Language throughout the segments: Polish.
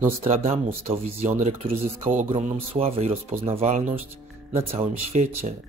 Nostradamus to wizjoner, który zyskał ogromną sławę i rozpoznawalność na całym świecie.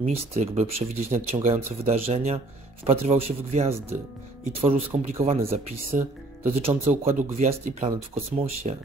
Mistyk, by przewidzieć nadciągające wydarzenia, wpatrywał się w gwiazdy i tworzył skomplikowane zapisy dotyczące układu gwiazd i planet w kosmosie.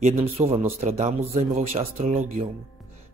Jednym słowem Nostradamus zajmował się astrologią.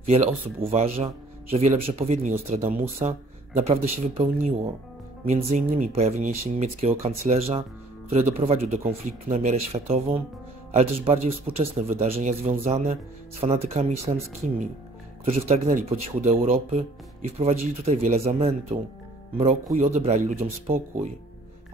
Wiele osób uważa, że wiele przepowiedni Nostradamusa naprawdę się wypełniło. Między innymi pojawienie się niemieckiego kanclerza, które doprowadził do konfliktu na miarę światową, ale też bardziej współczesne wydarzenia związane z fanatykami islamskimi, którzy wtargnęli po cichu do Europy i wprowadzili tutaj wiele zamętu, mroku i odebrali ludziom spokój.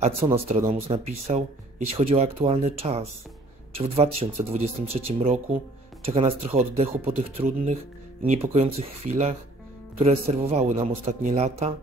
A co Nostradamus napisał, jeśli chodzi o aktualny czas? Czy w 2023 roku czeka nas trochę oddechu po tych trudnych i niepokojących chwilach, które serwowały nam ostatnie lata?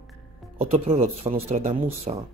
Oto proroctwa Nostradamusa.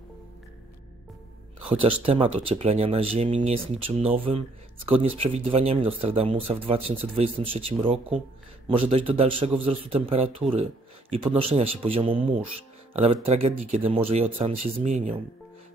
Chociaż temat ocieplenia na Ziemi nie jest niczym nowym, zgodnie z przewidywaniami Nostradamusa w 2023 roku może dojść do dalszego wzrostu temperatury i podnoszenia się poziomu mórz, a nawet tragedii, kiedy morze i oceany się zmienią.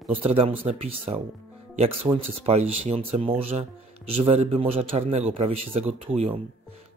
Nostradamus napisał: Jak słońce spali lśniące morze, żywe ryby Morza Czarnego prawie się zagotują.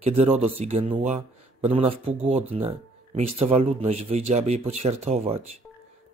Kiedy Rodos i Genua będą na wpół głodne, miejscowa ludność wyjdzie, aby je poćwiartować.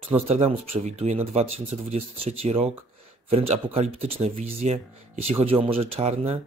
Czy Nostradamus przewiduje na 2023 rok wręcz apokaliptyczne wizje, jeśli chodzi o Morze Czarne?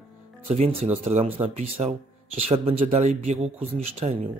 Co więcej, Nostradamus napisał, że świat będzie dalej biegł ku zniszczeniu.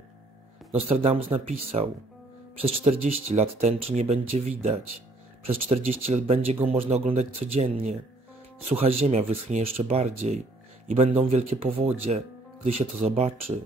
Nostradamus napisał: Przez 40 lat tęczy nie będzie widać. Przez 40 lat będzie go można oglądać codziennie. Sucha ziemia wyschnie jeszcze bardziej i będą wielkie powodzie, gdy się to zobaczy.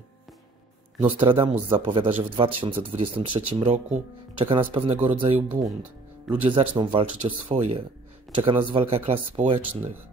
Nostradamus zapowiada, że w 2023 roku czeka nas pewnego rodzaju bunt. Ludzie zaczną walczyć o swoje. Czeka nas walka klas społecznych.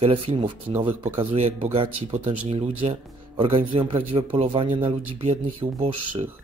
Wiele filmów kinowych pokazuje, jak bogaci i potężni ludzie organizują prawdziwe polowanie na ludzi biednych i uboższych.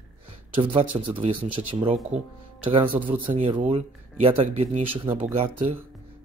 Czy w 2023 roku czeka nas odwrócenie ról i atak biedniejszych na bogatych?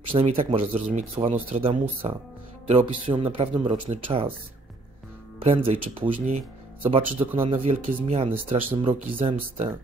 Przynajmniej tak może zrozumieć słowa Nostradamusa, które opisują naprawdę mroczny czas. Prędzej czy później zobaczysz dokonane wielkie zmiany, straszny mrok i zemstę.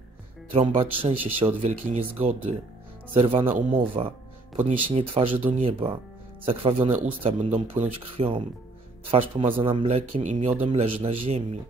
Trąba trzęsie się od wielkiej niezgody, zerwana umowa, podniesienie twarzy do nieba, zakrwawione usta będą płynąć krwią, twarz pomazana mlekiem i miodem leży na ziemi.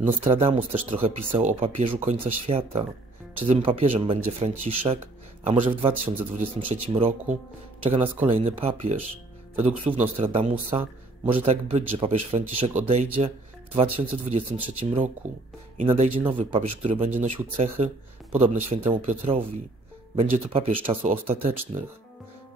Nostradamus też trochę pisał o papieżu końca świata. Czy tym papieżem będzie Franciszek? A może w 2023 roku czeka nas kolejny papież? Według słów Nostradamusa może tak być, że papież Franciszek odejdzie w 2023 roku i nadejdzie nowy papież, który będzie nosił cechy podobne świętemu Piotrowi. Będzie to papież czasów ostatecznych,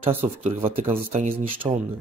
czasów, w których Watykan zostanie zniszczony.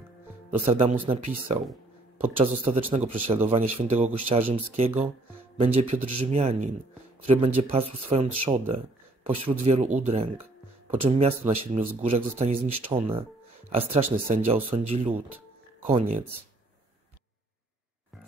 Nostradamus napisał: Podczas ostatecznego prześladowania świętego Kościoła Rzymskiego będzie Piotr Rzymianin, który będzie pasł swoją trzodę pośród wielu udręk, po czym miasto na siedmiu wzgórzach zostanie zniszczone, a straszny sędzia osądzi lud. Koniec.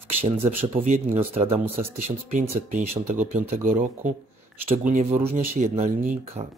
W księdze przepowiedni Nostradamusa z 1555 roku szczególnie wyróżnia się jedna linijka.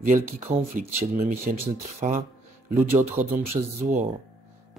Wielki konflikt siedmiomiesięczny trwa, ludzie odchodzą przez zło.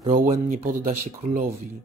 Rowan nie podda się królowi.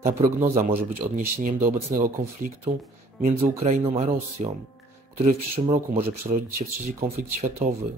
Ta prognoza może być odniesieniem do obecnego konfliktu między Ukrainą a Rosją, który w przyszłym roku może przerodzić się w trzeci konflikt światowy.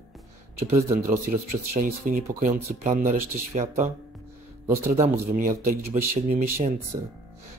Czy prezydent Rosji rozprzestrzeni swój niepokojący plan na resztę świata? Nostradamus wymienia tutaj liczbę siedmiu miesięcy,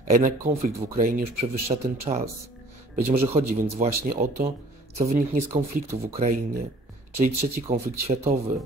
a jednak konflikt w Ukrainie już przewyższa ten czas. Być może chodzi więc właśnie o to, co wyniknie z konfliktu w Ukrainie, czyli trzeci konflikt światowy.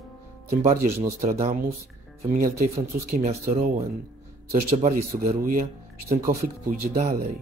Tym bardziej, że Nostradamus wymienia tutaj francuskie miasto Rouen, co jeszcze bardziej sugeruje, że ten konflikt pójdzie dalej.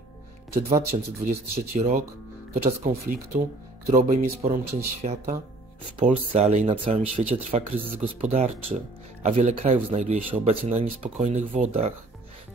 Czy 2023 rok to czas konfliktu, który obejmie sporą część świata? W Polsce, ale i na całym świecie trwa kryzys gospodarczy, a wiele krajów znajduje się obecnie na niespokojnych wodach.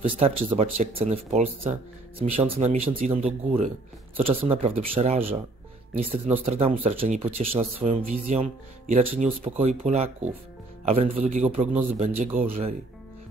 Wystarczy zobaczyć, jak ceny w Polsce z miesiąca na miesiąc idą do góry, co czasem naprawdę przeraża. Niestety Nostradamus raczej nie pocieszy nas swoją wizją i raczej nie uspokoi Polaków, a wręcz według jego prognozy będzie gorzej.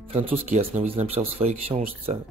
Francuski jasnowidz napisał w swojej książce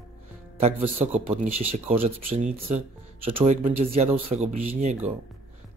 Tak wysoko podniesie się korzec pszenicy, że człowiek będzie zjadał swego bliźniego.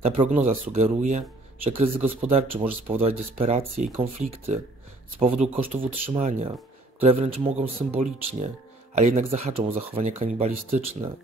Ta prognoza sugeruje, że kryzys gospodarczy może spowodować desperację i konflikty z powodu kosztów utrzymania, które wręcz mogą symbolicznie, ale jednak zahaczą o zachowania kanibalistyczne.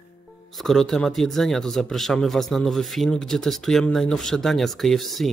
Skoro temat jedzenia, to zapraszamy Was na nowy film, gdzie testujemy najnowsze dania z KFC,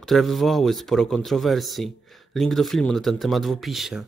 które wywołały sporo kontrowersji. Link do filmu na ten temat w opisie.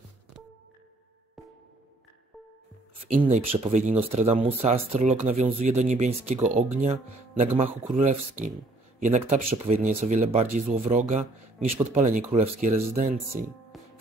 W innej przepowiedni Nostradamusa astrolog nawiązuje do niebiańskiego ognia na gmachu królewskim. Jednak ta przepowiednia jest o wiele bardziej złowroga niż podpalenie królewskiej rezydencji.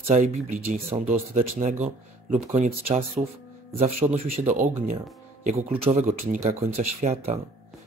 Całej Biblii dzień sądu ostatecznego lub koniec czasów zawsze odnosił się do ognia jako kluczowego czynnika końca świata.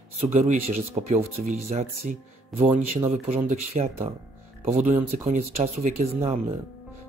Sugeruje się, że z popiołów cywilizacji wyłoni się nowy porządek świata, powodujący koniec czasów, jakie znamy.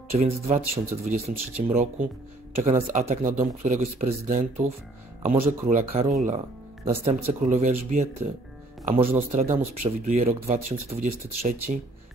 Czy więc w 2023 roku czeka nas atak na dom któregoś z prezydentów, a może króla Karola, następcę królowej Elżbiety, a może Nostradamus przewiduje rok 2023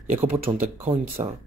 jako początek końca.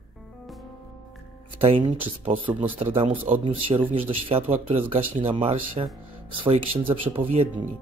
W tajemniczy sposób Nostradamus odniósł się również do światła, które zgaśnie na Marsie w swojej księdze przepowiedni.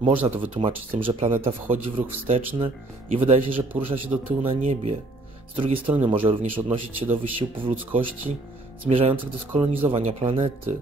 Można to wytłumaczyć tym, że planeta wchodzi w ruch wsteczny i wydaje się, że porusza się do tyłu na niebie. Z drugiej strony może również odnosić się do wysiłków ludzkości zmierzających do skolonizowania planety.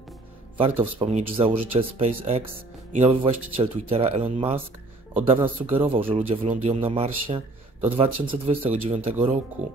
Warto wspomnieć, że założyciel SpaceX i nowy właściciel Twittera Elon Musk od dawna sugerował, że ludzie wylądują na Marsie do 2029 roku.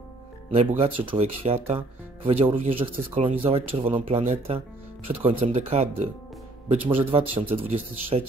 Najbogatszy człowiek świata powiedział również, że chce skolonizować czerwoną planetę przed końcem dekady. Być może 2023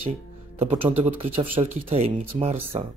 to początek odkrycia wszelkich tajemnic Marsa.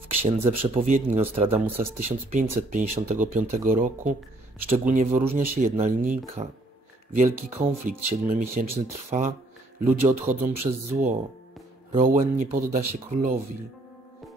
W księdze przepowiedni Nostradamusa z 1555 roku szczególnie wyróżnia się jedna linijka. Wielki konflikt siedmiomiesięczny trwa, ludzie odchodzą przez zło. Rowan nie podda się królowi.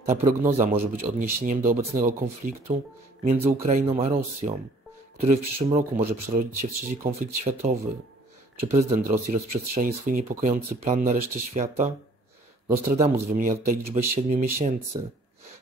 Ta prognoza może być odniesieniem do obecnego konfliktu między Ukrainą a Rosją, który w przyszłym roku może przerodzić się w trzeci konflikt światowy. Czy prezydent Rosji rozprzestrzeni swój niepokojący plan na resztę świata? Nostradamus wymienia tutaj liczbę siedmiu miesięcy,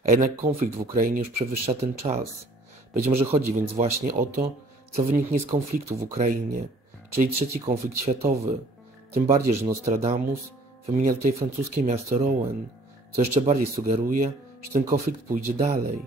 a jednak konflikt w Ukrainie już przewyższa ten czas. Być może chodzi więc właśnie o to, co wyniknie z konfliktu w Ukrainie, czyli trzeci konflikt światowy. Tym bardziej, że Nostradamus wymienia tutaj francuskie miasto Rouen, co jeszcze bardziej sugeruje, że ten konflikt pójdzie dalej.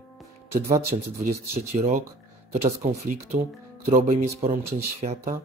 Czy 2023 rok to czas konfliktu, który obejmie sporą część świata?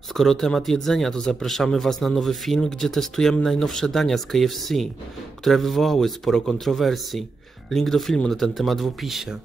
Skoro temat jedzenia, to zapraszamy Was na nowy film, gdzie testujemy najnowsze dania z KFC, które wywołały sporo kontrowersji. Link do filmu na ten temat w opisie.